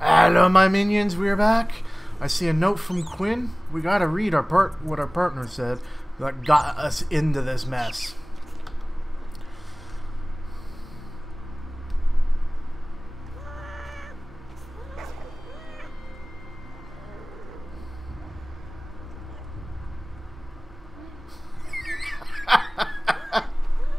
Hello, my minions. We're back. I see a note from Quen. We gotta read our part what our partner said that got us into this mess.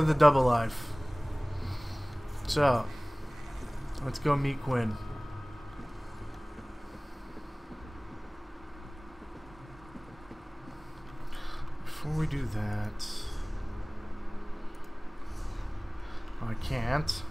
Of the double life. So, let's go meet Quen. Before we do that... I can't.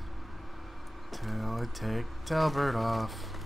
Tell it take Talbert off.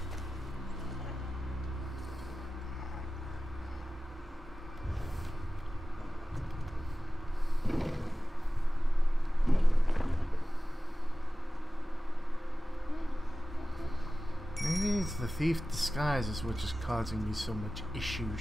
Thief disguises which is causing me so much issues.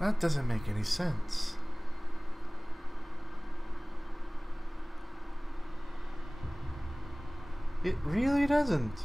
That doesn't make any sense. It really doesn't.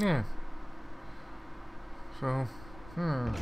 Yeah. So, hmm.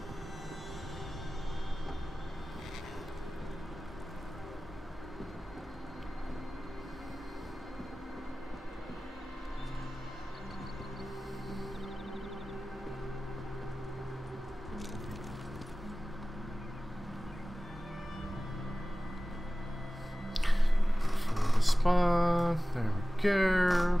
Spawn, there we go.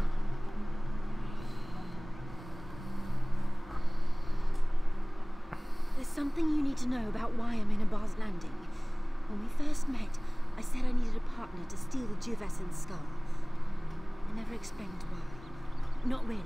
There's something you need to know about why I'm in Abah's Landing. When we first met, I said I needed a partner to steal the Juvescent skull. I never explained why. Not really.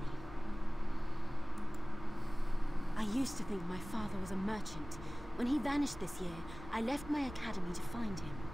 I used to think my father was a merchant. When he vanished this year, I left my academy to find him.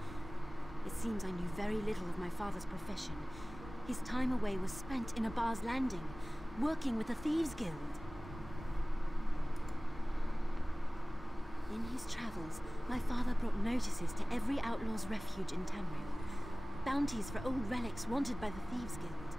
It seems I knew very little of my father's profession. His time away was spent in Abah's Landing, working with the Thieves Guild. In his travels, my father brought notices to every outlaw's refuge in Tamriel. Bounties for old relics wanted by the Thieves Guild.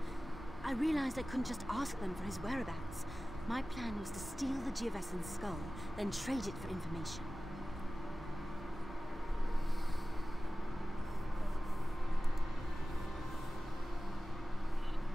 I realized I couldn't just ask them for his whereabouts. My plan was to steal the Giovescent skull, then trade it for information.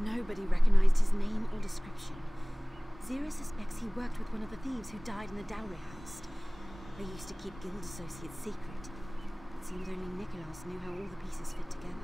Nobody recognized his name or description. Zeira suspects he worked with one of the thieves who died in the dowry heist. They used to keep guild associates secret. It seemed only Nicholas knew how all the pieces fit together.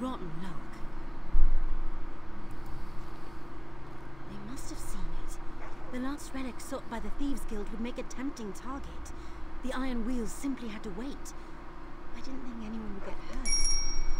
Rotten luck. They must have seen it. The last relic sought by the Thieves Guild would make a tempting target. The Iron Wheels simply had to wait. I didn't think anyone would get hurt,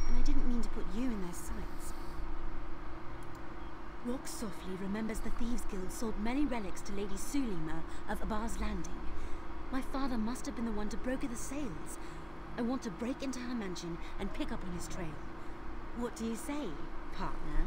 and I didn't mean to put you in their sights. Rock Softly remembers the Thieves Guild sold many relics to Lady Sulima of Abah's Landing. My father must have been the one to broker the sales. I want to break into her mansion and pick up on his trail. What do you say, partner?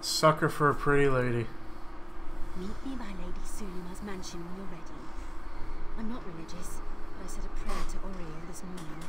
Sucker for a pretty lady. Meet me by Lady Sulima's mansion when you're ready. I'm not religious, but I said a prayer to Auri-El this morning.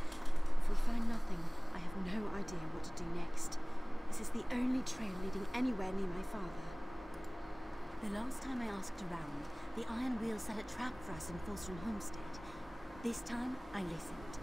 If we find nothing, I have no idea what to do next. This is the only trail leading anywhere near my father. The last time I asked around, the Iron Wheel set a trap for us in Fulstrom Homestead. This time, I listened.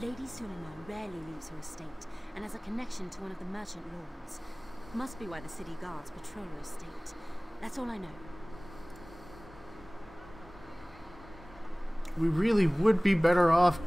Lady Sulima rarely leaves her estate, and has a connection to one of the merchant lords. Must be why the city guards patrol her estate. That's all I know. We really would be better off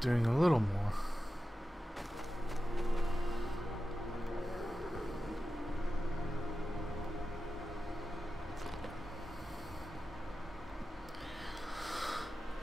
doing a little more.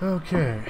Okay.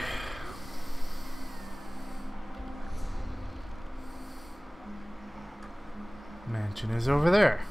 Mansion is over there.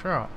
Sure.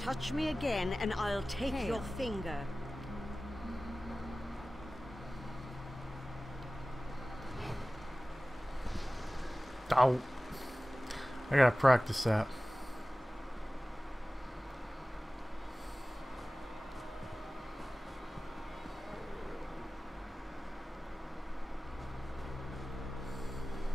Touch me again and I'll take Hail. your finger. Oh. I gotta practice that.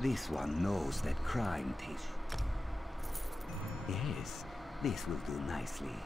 This one knows that crime Tish. Yes, this will do nicely.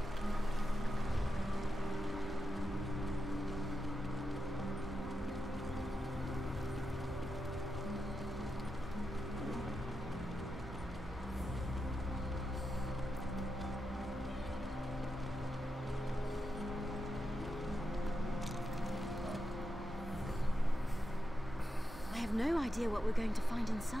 Idea what we're going to find inside.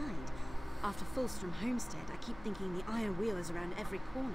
After Fulstrom Homestead, I keep thinking the iron wheel is around every corner.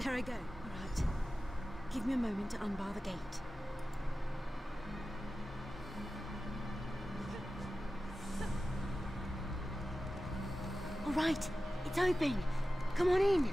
There I go. All right. Give me a moment to unbar the gate. All right. It's open. Come on in.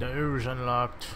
We need those unlocked.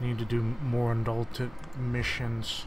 Need to do more adult missions.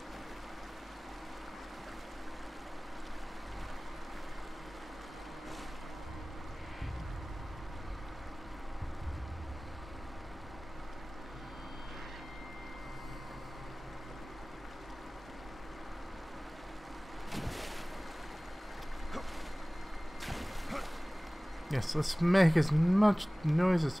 Yes, let's make as much noise as...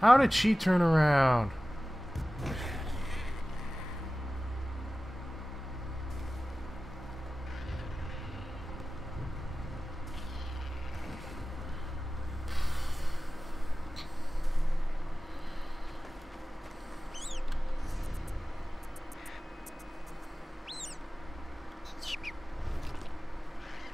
How did she turn around?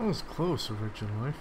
That was close originally.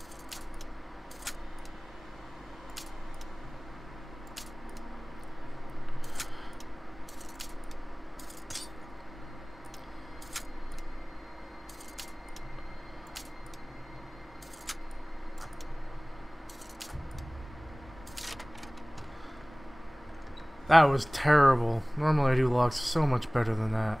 That was terrible. Normally I do locks so much better than that.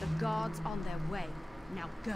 The guards on their way. Now go.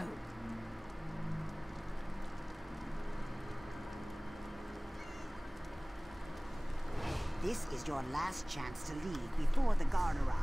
This is your last chance to leave before the guard arrives.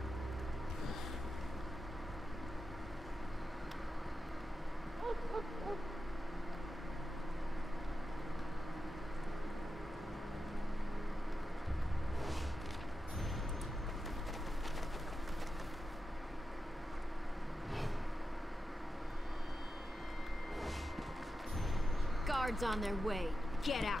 Guards on their way. Get out.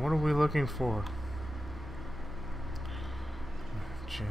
What are we looking for? Jin.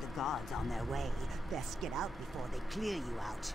The guards their way. Best get out before they clear you out.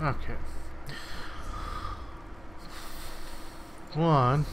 Okay. One.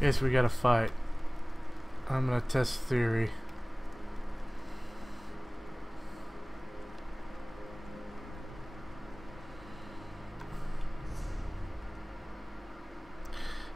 Guess we gotta fight. I'm gonna test theory.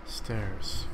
Stairs.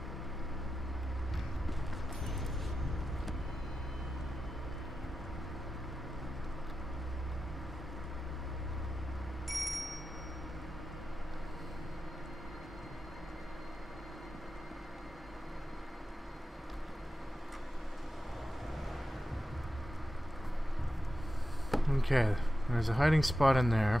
Okay, there's a hiding spot in there.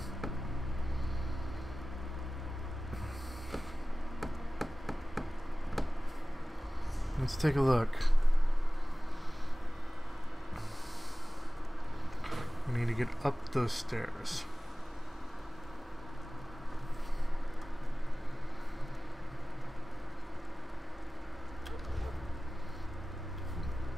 Let's take a look. We need to get up those stairs.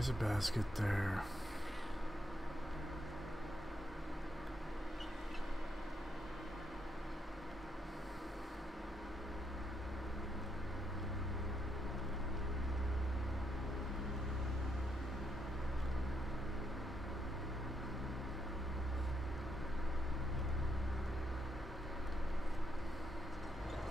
There is a basket there.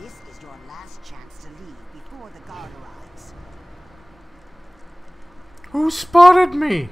This is your last chance to leave before the guard arrives. Who spotted me?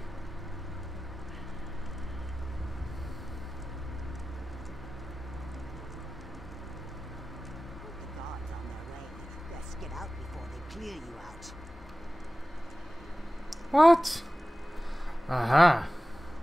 The guards on their way. Best get out before they clear you out. What? Aha.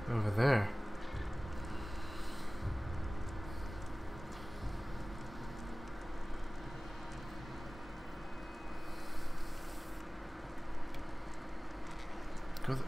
Over there. Go no,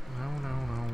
no, no.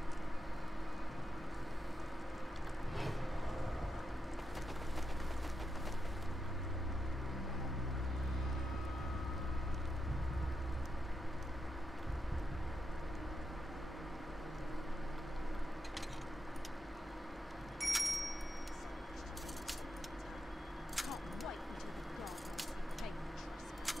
Can't wait until the guards pay the trespass.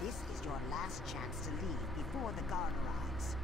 This is your last chance to leave before the guard arrives.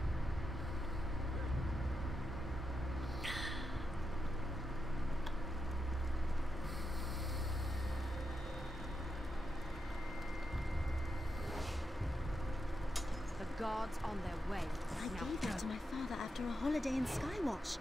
The guards on their way. I now gave it to my father after a holiday in Skywatch.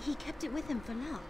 He kept it with him for luck.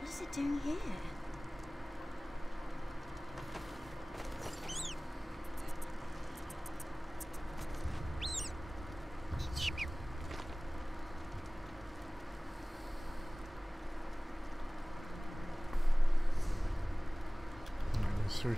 What is it doing here?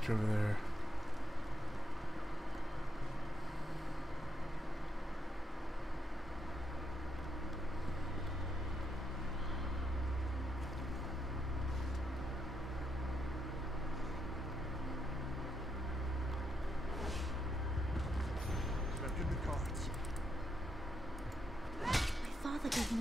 Search over there.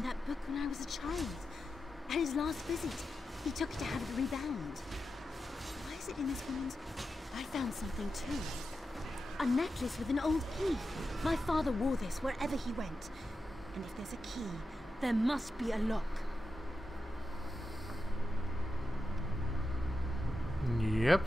That book when I was a child. At his last visit, he took it to have it rebound. In woman's... I found something too. A necklace with an old key. My father wore this wherever he went. And if there's a key, there must be a lock. Yep.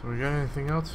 So we got anything else?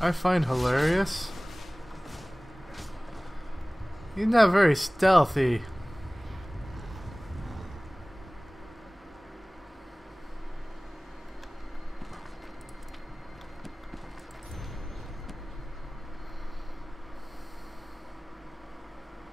I find hilarious. He's not very stealthy.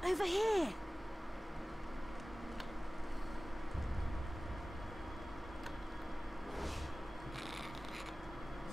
Over here!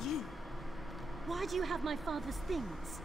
You. Why do you have my father's things?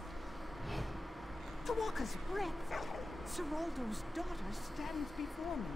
To Walker's breath, Seraldo's daughter me.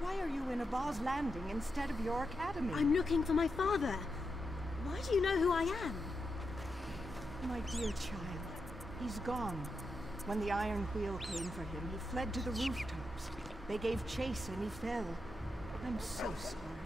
Why are you in Abah's Landing instead of your academy? I'm looking for my father. Why do you know who I am? My dear child, he's gone. When the Iron Wheel came for him, he fled to the rooftops. They gave chase and he fell. I'm so sorry.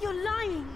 You're lying!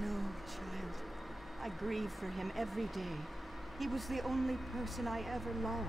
No, child. I grieve for him every day. He was the only person I ever loved.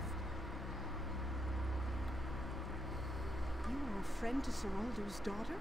Friend to Seraldo's daughter?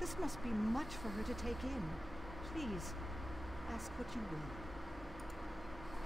This must be much for her to take in. Please, ask what you will.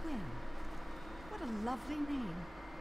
Quen. What a lovely name.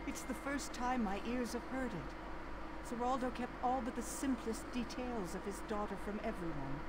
It's the first time my ears have heard it. Seraldo kept all but the simplest details of his daughter from everyone.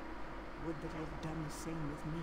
Would that I had done the same with me.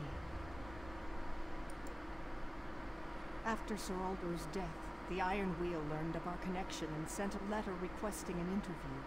After Seraldo's death, the Iron Wheel learned of our connection and sent a letter requesting an interview.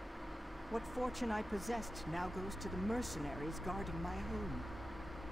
What fortune I possessed now goes to the mercenaries guarding my home.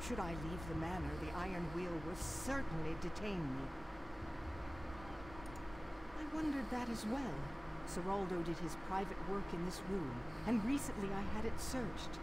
Should I leave the manor, the Iron Wheel will certainly detain me. I wondered that as well. Seraldo did his private work in this room, and recently I had it searched.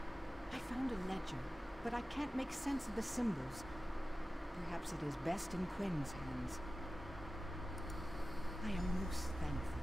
I found a ledger, but I can't make sense of the symbols. Perhaps it is best in Quen's hands. I am most thankful.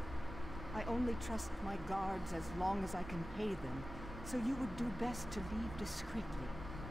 I only trust my guards as long as I can pay them, so you would do best to leave discreetly.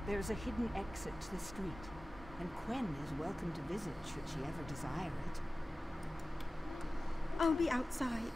There's a hidden exit to the street, and Quen is welcome to visit should she ever desire it. I'll be outside.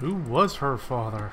Who was her father?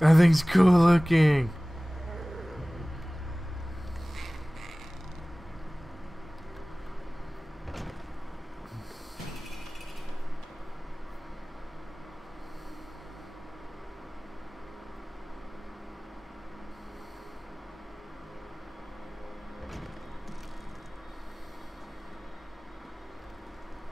That thing's cool looking.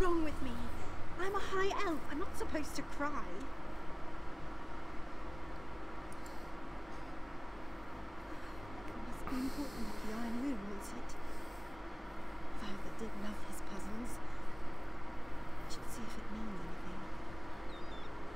Wrong with me? I'm a high elf. I'm not supposed to cry. It must be important that the Iron Moon wants it. Father did love his puzzles. I should see if it means anything.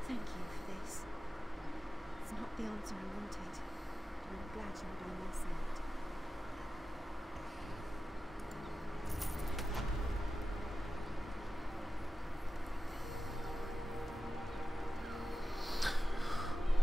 Thank you for this. It's not the answer I wanted, I'm glad you're on my side.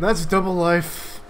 That's double life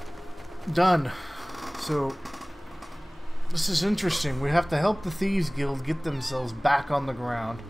done. So this is interesting. We have to help the Thieves Guild get themselves back on the ground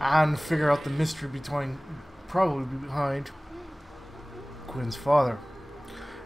and figure out the mystery between probably behind Quen's father.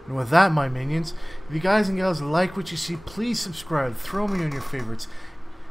And with that, my minions, if you guys and gals like what you see, please subscribe. Throw me on your favorites.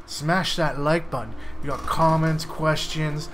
Smash that like button. If you got comments, questions,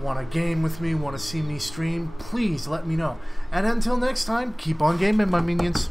want to game with me, want to see me stream, please let me know. And until next time, keep on gaming, my minions.